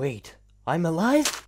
Wait, I'm alive?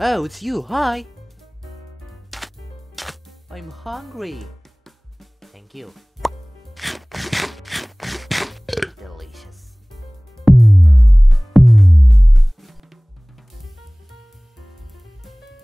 Oh, it's you, hi! I'm hungry. Thank you. Delicious.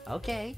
Okay.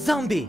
Zombie!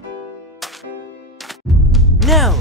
No!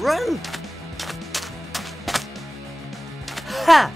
Run! Ha!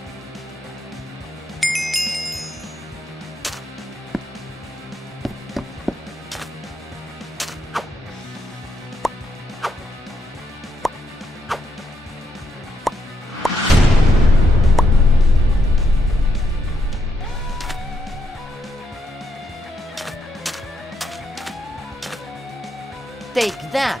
Take that!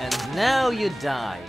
And now you die.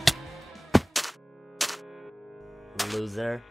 Loser.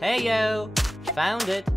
Hey yo! Found it!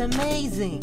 It's amazing!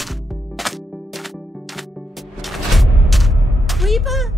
Creeper?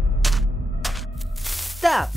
Stop!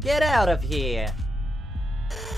Get out of here!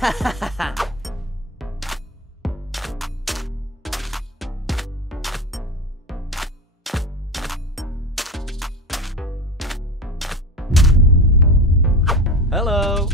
Hello!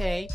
Okay.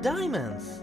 Diamonds!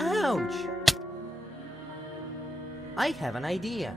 Ouch! I have an idea.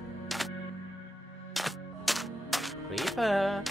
Creeper!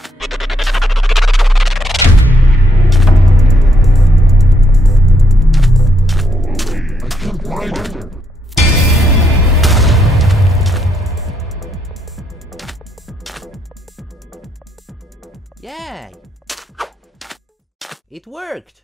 It worked!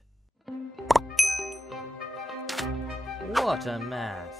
What a mess!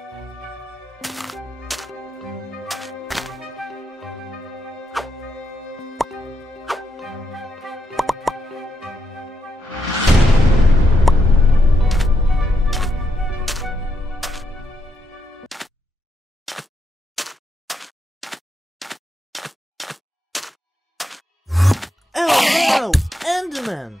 No! Enderman!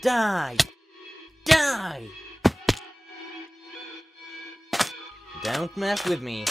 Die! Die! Don't mess with me.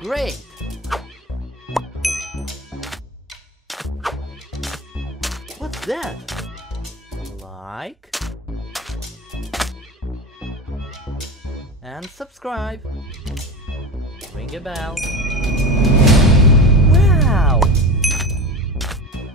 Great! What's that? Like and subscribe. Ring a bell. Wow!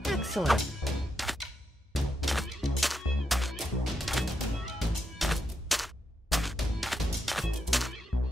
Excellent!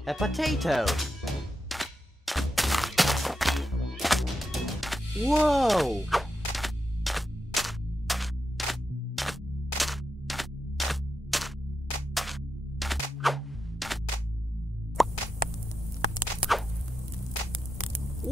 A potato! Whoa!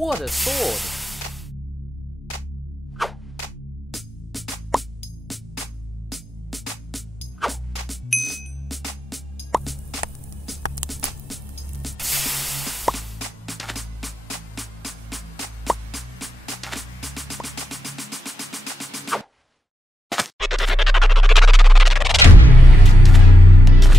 What a sword!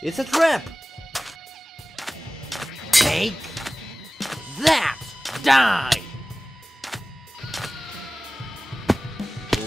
It's a trap! Take that! Die!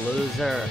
Loser.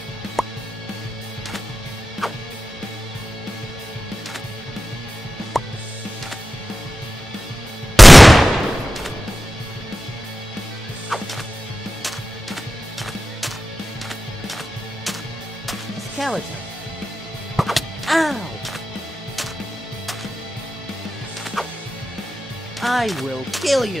I will kill you!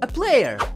A player!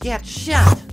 Get shot!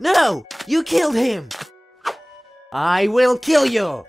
No! You killed him! I will kill you!